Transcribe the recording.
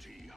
bounty